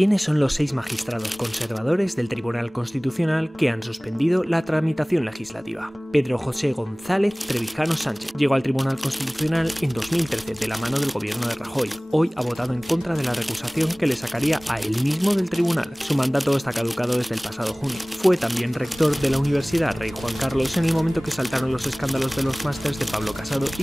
¿Quiénes son los seis magistrados conservadores del Tribunal Constitucional que han suspendido la tramitación legislativa? Pedro José González Trevijano Sánchez llegó al Tribunal Constitucional en 2013 de la mano del gobierno de Rajoy. Hoy ha votado en contra de la recusación que le sacaría a él mismo del tribunal. Su mandato está caducado desde el pasado junio. Fue también rector de la Universidad Rey Juan Carlos en el momento que saltaron los escándalos de los másters de Pablo Casado y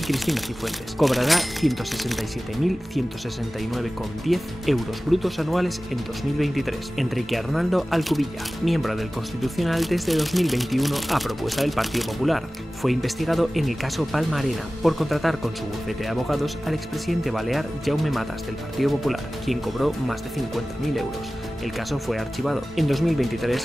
Cristina Cifuentes. Cobrará 167.169,10 euros brutos anuales en 2023. Enrique Arnaldo Alcubilla, miembro del Constitucional desde 2021 a propuesta del Partido Popular, fue investigado en el caso Palma Arena por contratar con su bufete de abogados al expresidente balear Jaume Matas del Partido Popular, quien cobró más de 50.000 euros. El caso fue archivado. En 2023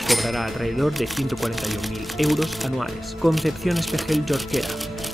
cobrará alrededor de 141.000 euros anuales. Concepción Espejel Jorquera,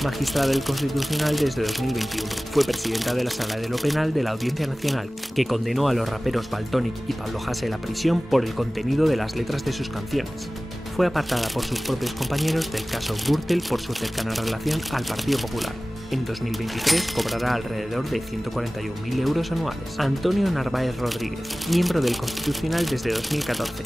magistrada del Constitucional desde 2021. Fue presidenta de la Sala de lo Penal de la Audiencia Nacional, que condenó a los raperos Baltonic y Pablo Hasse a la prisión por el contenido de las letras de sus canciones. Fue apartada por sus propios compañeros del caso Gürtel por su cercana relación al Partido Popular. En 2023 cobrará alrededor de 141.000 euros anuales. Antonio Narváez Rodríguez, miembro del Constitucional desde 2014,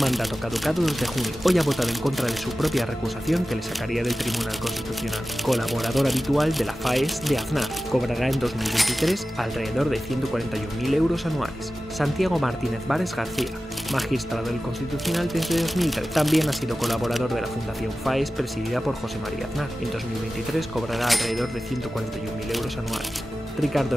mandato caducado desde junio. Hoy ha votado en contra de su propia recusación que le sacaría del Tribunal Constitucional. Colaborador habitual de la FAES de Aznar, cobrará en 2023 alrededor de 141.000 euros anuales. Santiago Martínez Vares García, magistrado del Constitucional desde 2003. También ha sido colaborador de la Fundación FAES presidida por José María Aznar. En 2023 cobrará alrededor de 141.000 euros anuales. Ricardo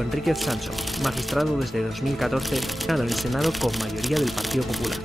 Enríquez Sancho, magistrado desde 2014, ganado en el Senado con mayoría del Partido Popular.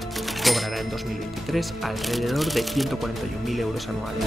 Cobrará en 2023 alrededor de 141.000 euros anuales.